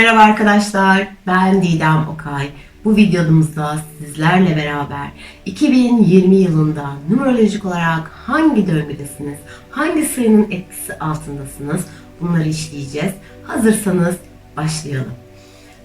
merhaba arkadaşlar. Ben Didem Okay. Bu videomuzda sizlerle beraber 2020 yılında numerolojik olarak hangi döngüdesiniz, hangi sayının etkisi altındasınız bunları işleyeceğiz. Hazırsanız başlayalım.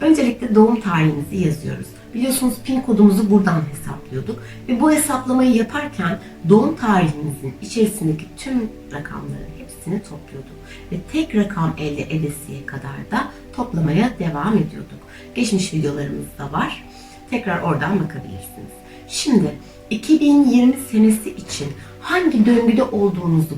Öncelikle doğum tarihinizi yazıyoruz. Biliyorsunuz pin kodumuzu buradan hesaplıyorduk ve bu hesaplamayı yaparken doğum tarihinizin içerisindeki tüm rakamların hepsini topluyorduk ve tek rakam elde edesiye kadar da toplamaya devam ediyorduk. Geçmiş videolarımız da var. Tekrar oradan bakabilirsiniz. Şimdi 2020 senesi için hangi döngüde olduğunuzu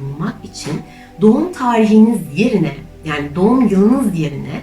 bulmak için doğum tarihiniz yerine yani doğum yılınız yerine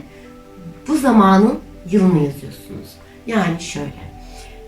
bu zamanın yılını yazıyorsunuz. Yani şöyle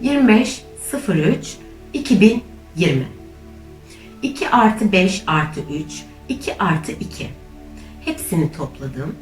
25 03 2020 2 artı 5 artı 3 2 artı 2 hepsini topladım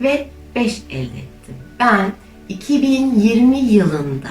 ve 5 elde ettim. Ben 2020 yılında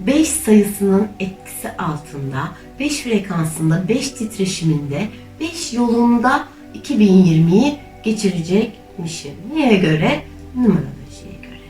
5 sayısının etkisi altında 5 frekansında 5 titreşiminde 5 yolunda 2020'yi geçirecekmişim. Neye göre? Numerolojiye göre.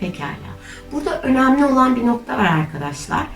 Pekala. Burada önemli olan bir nokta var arkadaşlar.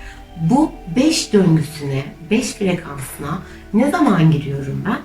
Bu 5 döngüsüne, 5 frekansına ne zaman giriyorum ben?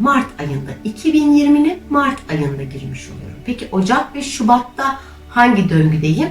Mart ayında. 2020'nin Mart ayında girmiş oluyorum. Peki Ocak ve Şubat'ta hangi döngüdeyim?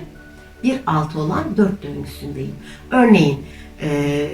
1-6 olan 4 döngüsündeyim. Örneğin e,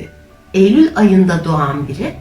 Eylül ayında doğan biri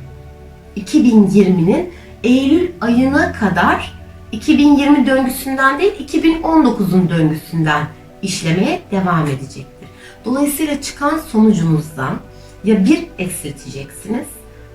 2020'nin Eylül ayına kadar 2020 döngüsünden değil 2019'un döngüsünden işlemeye devam edecektir. Dolayısıyla çıkan sonucunuzdan ya bir eksilteceksiniz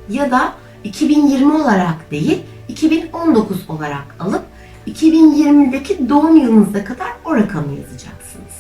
ya da 2020 olarak değil 2019 olarak alıp 2020'deki doğum yılınıza kadar o rakamı yazacaksınız.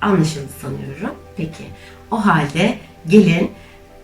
Anlaşıldı sanıyorum. Peki o halde gelin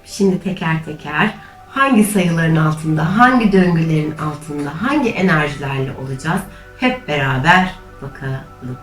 şimdi teker teker hangi sayıların altında, hangi döngülerin altında, hangi enerjilerle olacağız hep beraber bakalım.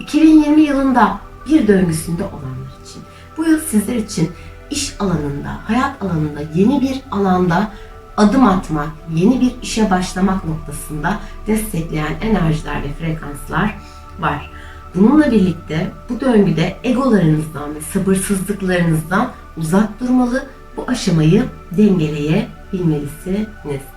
2020 yılında bir döngüsünde olanlar için bu yıl sizler için iş alanında, hayat alanında yeni bir alanda adım atmak, yeni bir işe başlamak noktasında destekleyen enerjiler ve frekanslar var. Bununla birlikte bu döngüde egolarınızdan ve sabırsızlıklarınızdan uzak durmalı, bu aşamayı dengeleyebilmelisiniz.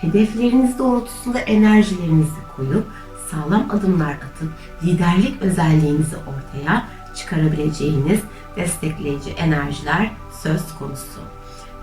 Hedefleriniz doğrultusunda enerjilerinizi koyup sağlam adımlar atıp liderlik özelliğinizi ortaya çıkarabileceğiniz destekleyici enerjiler söz konusu.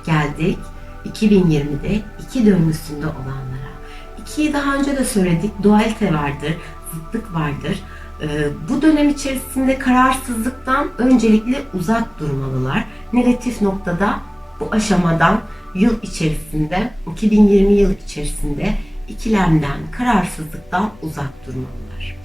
Geldik 2020'de iki döngüsünde olanlara. İkiyi daha önce de söyledik. Dualite vardır, zıtlık vardır. Ee, bu dönem içerisinde kararsızlıktan öncelikle uzak durmalılar. Negatif noktada bu aşamadan yıl içerisinde, 2020 yıl içerisinde ikilemden, kararsızlıktan uzak durmalılar.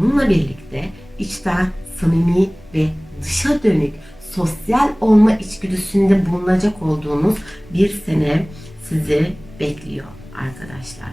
Bununla birlikte içten, samimi ve dışa dönük sosyal olma içgüdüsünde bulunacak olduğunuz bir sene sizi bekliyor arkadaşlar.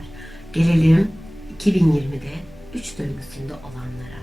Gelelim 2020'de 3 döngüsünde olanlara.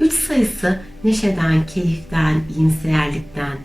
3 sayısı neşeden, keyiften, iyimserlikten,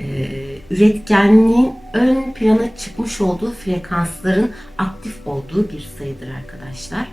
e, üretkenliğin ön plana çıkmış olduğu frekansların aktif olduğu bir sayıdır arkadaşlar.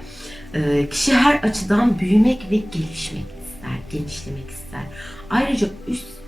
E, kişi her açıdan büyümek ve gelişmek ister, genişlemek ister. Ayrıca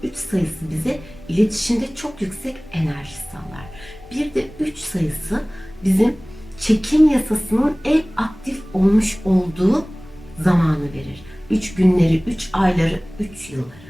3 sayısı bize iletişimde çok yüksek enerji sağlar. Bir de 3 sayısı bizim çekim yasasının en aktif olmuş olduğu zamanı verir. 3 günleri, 3 ayları, 3 yılları.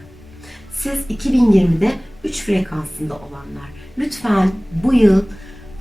Siz 2020'de 3 frekansında olanlar lütfen bu yıl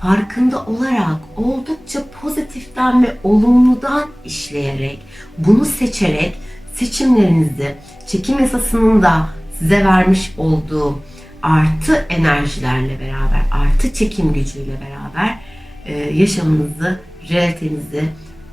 farkında olarak oldukça pozitiften ve olumludan işleyerek, bunu seçerek seçimlerinizi çekim yasasının da size vermiş olduğu artı enerjilerle beraber, artı çekim gücüyle beraber e, yaşamınızı, realitenizi,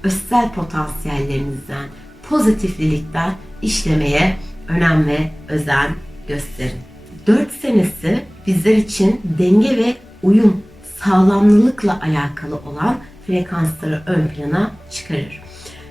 özel potansiyellerinizden, pozitiflilikten işlemeye önem ve özen gösterin. 4 senesi bizler için denge ve uyum, sağlamlılıkla alakalı olan frekansları ön plana çıkarır.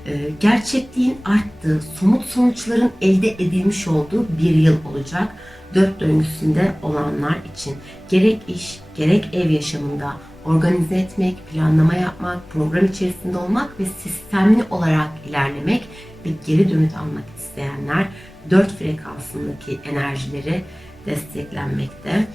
Ee, gerçekliğin arttığı, somut sonuçların elde edilmiş olduğu bir yıl olacak. Dört döngüsünde olanlar için gerek iş, gerek ev yaşamında organize etmek, planlama yapmak, program içerisinde olmak ve sistemli olarak ilerlemek ve geri dönüt almak isteyenler dört frekansındaki enerjileri desteklenmekte.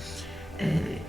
Ee,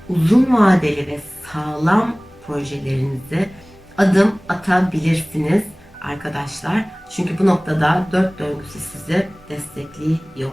uzun vadeli ve sağlam projelerinizi adım atabilirsiniz arkadaşlar. Çünkü bu noktada dört döngüsü sizi destekliyor.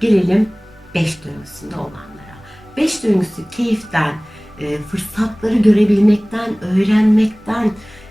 Gelelim beş döngüsünde olanlara. Beş döngüsü keyiften, e, fırsatları görebilmekten, öğrenmekten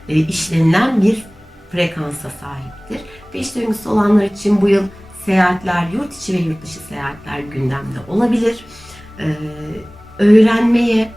e, işlenilen bir frekansa sahiptir. Beş döngüsü olanlar için bu yıl seyahatler, yurt içi ve yurt dışı seyahatler gündemde olabilir. E, öğrenmeye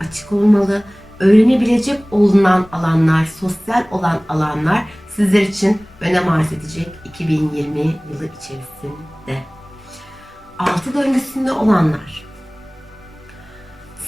açık olmalı. Öğrenebilecek olunan alanlar, sosyal olan alanlar sizler için önem arz edecek 2020 yılı içerisinde. Altı döngüsünde olanlar.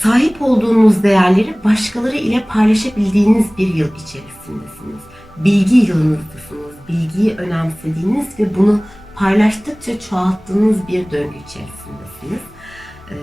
Sahip olduğunuz değerleri başkaları ile paylaşabildiğiniz bir yıl içerisindesiniz. Bilgi yılınızdasınız. Bilgiyi önemsediğiniz ve bunu paylaştıkça çoğalttığınız bir döngü içerisindesiniz. Ee,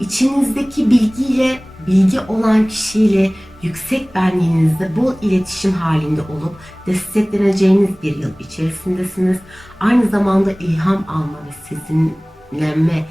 içinizdeki bilgiyle, bilgi olan kişiyle yüksek benliğinizde bol iletişim halinde olup destekleneceğiniz bir yıl içerisindesiniz. Aynı zamanda ilham alma ve sezinlenme,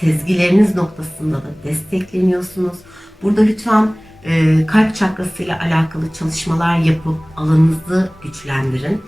sezgileriniz noktasında da destekleniyorsunuz. Burada lütfen e, kalp çakrasıyla alakalı çalışmalar yapıp alanınızı güçlendirin.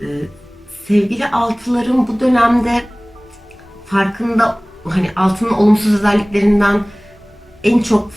E, sevgili altıların bu dönemde farkında hani altının olumsuz özelliklerinden en çok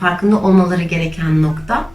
farkında olmaları gereken nokta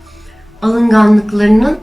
alınganlıklarının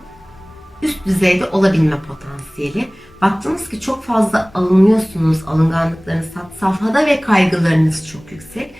üst düzeyde olabilme potansiyeli. Baktınız ki çok fazla alınıyorsunuz, alınganlıklarınız had safhada ve kaygılarınız çok yüksek.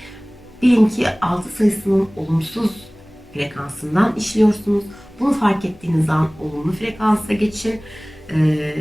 Bilin ki 6 sayısının olumsuz frekansından işliyorsunuz. Bunu fark ettiğiniz an olumlu frekansa geçin. Ee,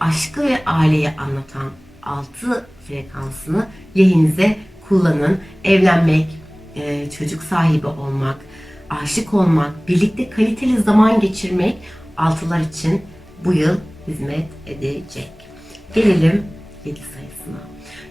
aşkı ve aileyi anlatan 6 frekansını lehinize kullanın. Evlenmek, e, çocuk sahibi olmak, aşık olmak, birlikte kaliteli zaman geçirmek altılar için bu yıl hizmet edecek. Gelelim 7 sayısına.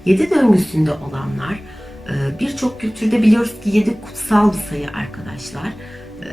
7 döngüsünde olanlar e, birçok kültürde biliyoruz ki 7 kutsal bir sayı arkadaşlar. E,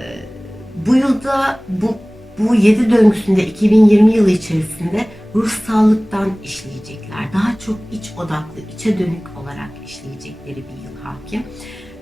Bu yılda bu bu 7 döngüsünde 2020 yılı içerisinde ruhsallıktan işleyecekler. Daha çok iç odaklı, içe dönük olarak işleyecekleri bir yıl hakim.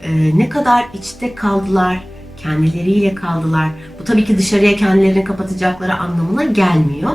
Ee, ne kadar içte kaldılar, kendileriyle kaldılar. Bu tabii ki dışarıya kendilerini kapatacakları anlamına gelmiyor.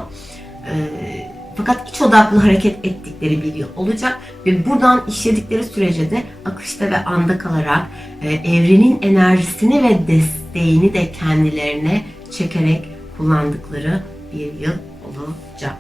Ee, fakat iç odaklı hareket ettikleri bir yıl olacak ve buradan işledikleri sürece de akışta ve anda kalarak e, evrenin enerjisini ve desteğini de kendilerine çekerek kullandıkları bir yıl olacak.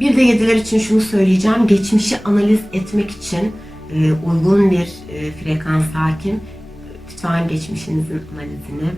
Bir de yediler için şunu söyleyeceğim. Geçmişi analiz etmek için e, uygun bir e, frekans hakim. Lütfen geçmişinizin analizini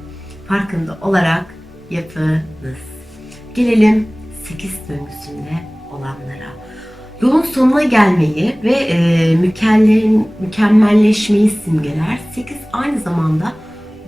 farkında olarak yapınız. Gelelim 8 döngüsünde olanlara. Yolun sonuna gelmeyi ve e, mükemmel, mükemmelleşmeyi simgeler. 8 aynı zamanda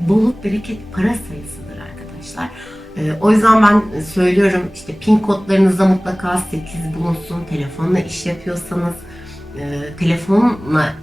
bolluk, bereket, para sayısıdır arkadaşlar. Ee, o yüzden ben söylüyorum işte pin kodlarınızda mutlaka 8 bulunsun. Telefonla iş yapıyorsanız, e, telefonla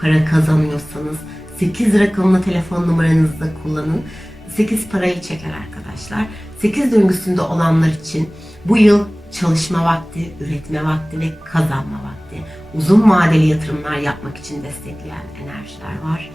para kazanıyorsanız 8 rakamlı telefon numaranızda kullanın. 8 parayı çeker arkadaşlar. 8 döngüsünde olanlar için bu yıl çalışma vakti, üretme vakti ve kazanma vakti. Uzun vadeli yatırımlar yapmak için destekleyen enerjiler var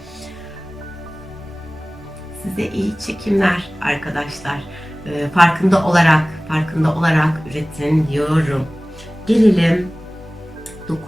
size iyi çekimler arkadaşlar. Ee, farkında olarak, farkında olarak üretin diyorum. Gelelim 9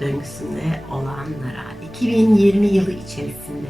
döngüsünde olanlara. 2020 yılı içerisinde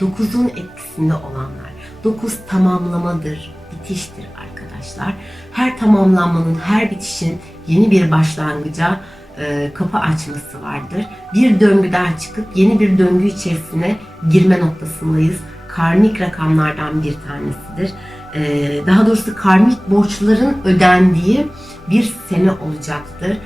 9'un etkisinde olanlar. 9 tamamlamadır, bitiştir arkadaşlar. Her tamamlanmanın, her bitişin yeni bir başlangıca e, kapı açması vardır. Bir döngüden çıkıp yeni bir döngü içerisine girme noktasındayız karmik rakamlardan bir tanesidir. Ee, daha doğrusu karmik borçların ödendiği bir sene olacaktır.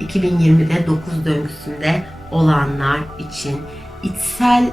2020'de 9 döngüsünde olanlar için içsel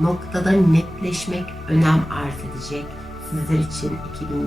noktada netleşmek önem arz edecek sizler için 2020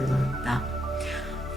yılında.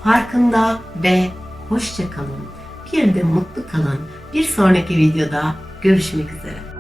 Farkında ve hoşça kalın. Bir de mutlu kalın. Bir sonraki videoda görüşmek üzere.